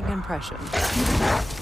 impression.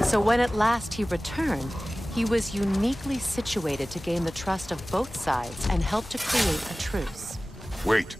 So when at last he returned, he was uniquely situated to gain the trust of both sides and help to create a truce. Wait.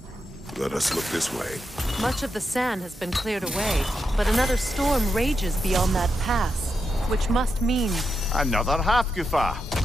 Let us look this way. Much of the sand has been cleared away, but another storm rages beyond that pass, which must mean... Another Hafgufa.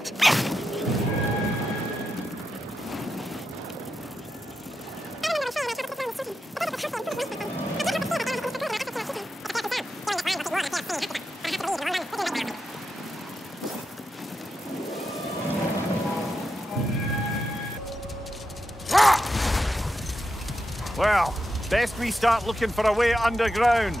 Well, best we start looking for a way underground.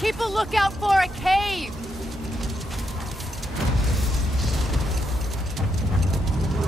Keep a lookout for a cave!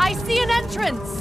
I see an entrance!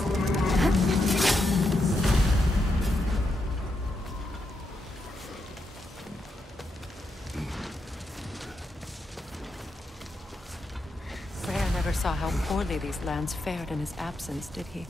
Freyr never saw how poorly these lands fared in his absence, did he?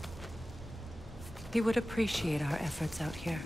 He would appreciate our efforts out here.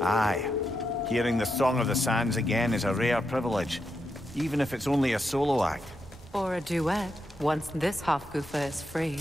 Aye. Hearing the Song of the Sands again is a rare privilege. Even if it's only a solo act. Or a duet, once this Hafgufa is free.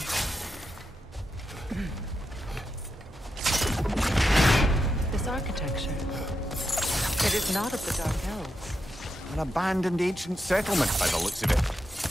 this architecture. It is not of the Dark Elves. An abandoned ancient settlement by the looks of it.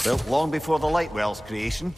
Built long before the Lightwell's creation.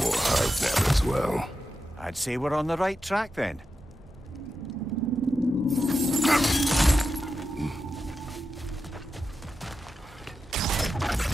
More hive there as well. I'd say we're on the right track then.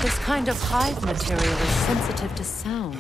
This kind of hive material is sensitive to sound.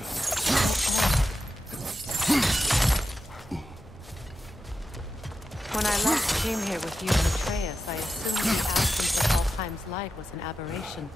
When I last came here with you and Atreus, I assumed the absence of Alfheim's light was an aberration.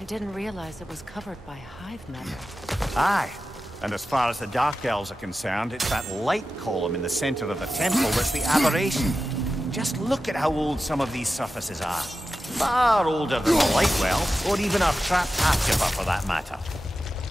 I didn't realize it was covered by hive matter. Aye. And as far as the Dark Elves are concerned, it's that light column in the center of the temple that's the aberration. Just look at how old some of these surfaces are. Far older than the Lightwell, or even our trapped half for that matter.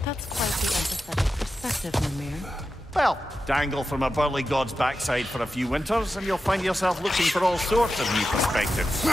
That's quite the empathetic perspective, Mimir. Well, dangle from a burly god's backside for a few winters, and you'll find yourself looking for all sorts of new perspectives.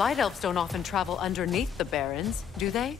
Light elves don't often travel underneath the barrens, do they?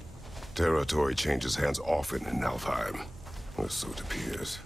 Territory changes hands often in Alfheim. Or so it appears.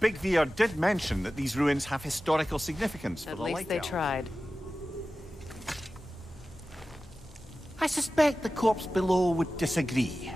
Big Veer did mention that these ruins have historical significance for At the least Light they Elves. tried. I suspect the corpse below would disagree.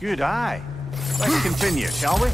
Good eye. Let's continue, shall we?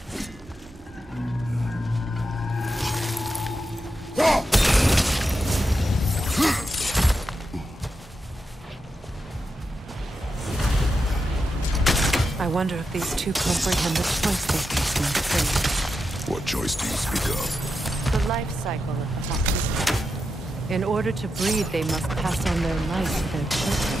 Wonder if these two comprehend the choice they face when free. What choice do you speak of? The life cycle of the foxes. In order to breed, they must pass on their light to their children.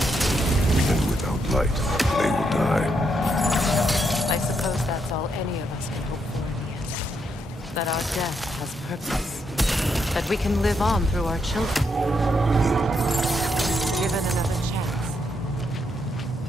And without light, they will die. I suppose that's all any of us can hope for in the end. That our death has purpose. That we can live on through our children. Given another chance,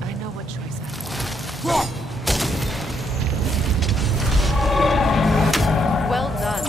I know what choice I. Well done.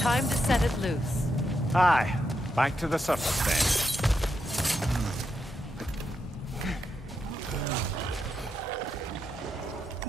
Time to set it loose. Aye, back to the surface then.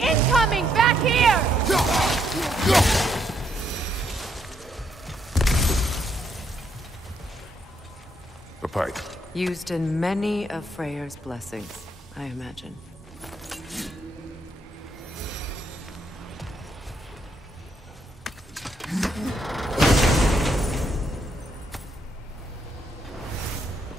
Incoming! Back here! A pipe. Used in many of Freyr's blessings, I imagine.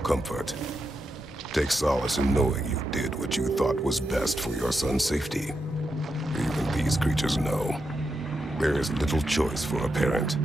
Comfort, take solace in knowing you did what you thought was best for your son's safety. Even these creatures know. There is little choice for a parent.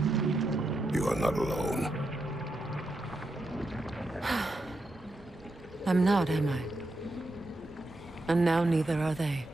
You are not alone. I'm not, am I? And now neither are they.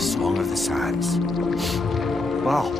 Song of the Sands. Well,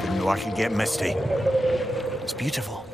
didn't know I could get misty. It's beautiful.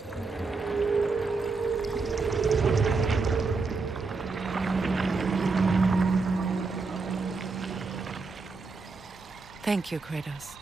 Thank you, Kratos.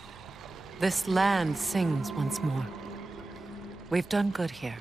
This land sings once more. We've done good here.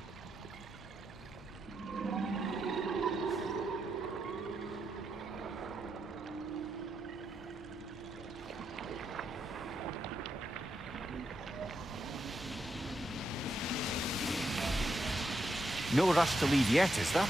No rush to leave yet, is there?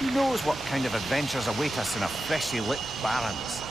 Who knows what kind of adventures await us in a freshly lit Barrens?